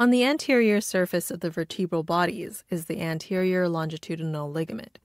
On the anterior surface of the vertebral bodies is the anterior longitudinal ligament.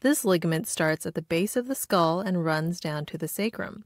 This ligament starts at the base of the skull and runs down to the sacrum.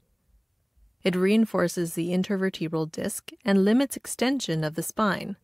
It reinforces the intervertebral disc and limits extension of the spine.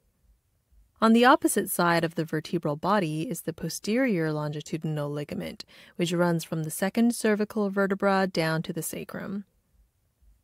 On the opposite side of the vertebral body is the posterior longitudinal ligament, which runs from the second cervical vertebra down to the sacrum.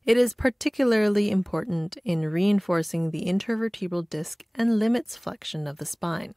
It is particularly important in reinforcing the intervertebral disc and limits flexion of the spine.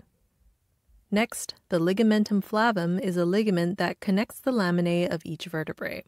Next, the ligamentum flavum is a ligament that connects the laminae of each vertebrae.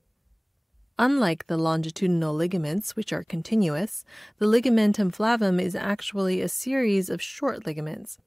Unlike the longitudinal ligaments, which are continuous, the ligamentum flavum is actually a series of short ligaments.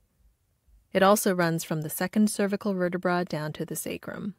It also runs from the second cervical vertebra down to the sacrum.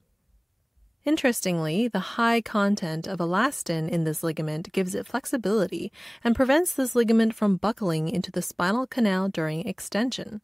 Interestingly, the high content of elastin in this ligament gives it flexibility and prevents this ligament from buckling into the spinal canal during extension.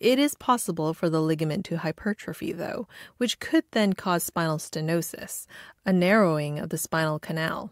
It is possible for the ligament to hypertrophy, though, which could then cause spinal stenosis, a narrowing of the spinal canal.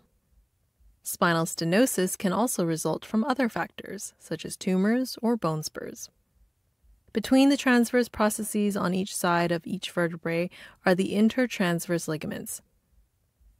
Spinal stenosis can also result from other factors, such as tumors or bone spurs. Between the transverse processes on each side of each vertebrae are the intertransverse ligaments.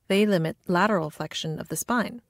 They limit lateral flexion of the spine.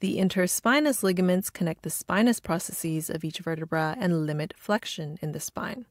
The interspinous ligaments connect the spinous processes of each vertebra and limit flexion in the spine.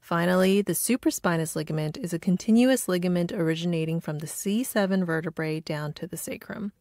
Finally, the supraspinous ligament is a continuous ligament originating from the C7 vertebrae down to the sacrum.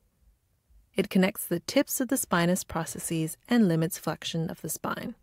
It connects the tips of the spinous processes and limits flexion of the spine.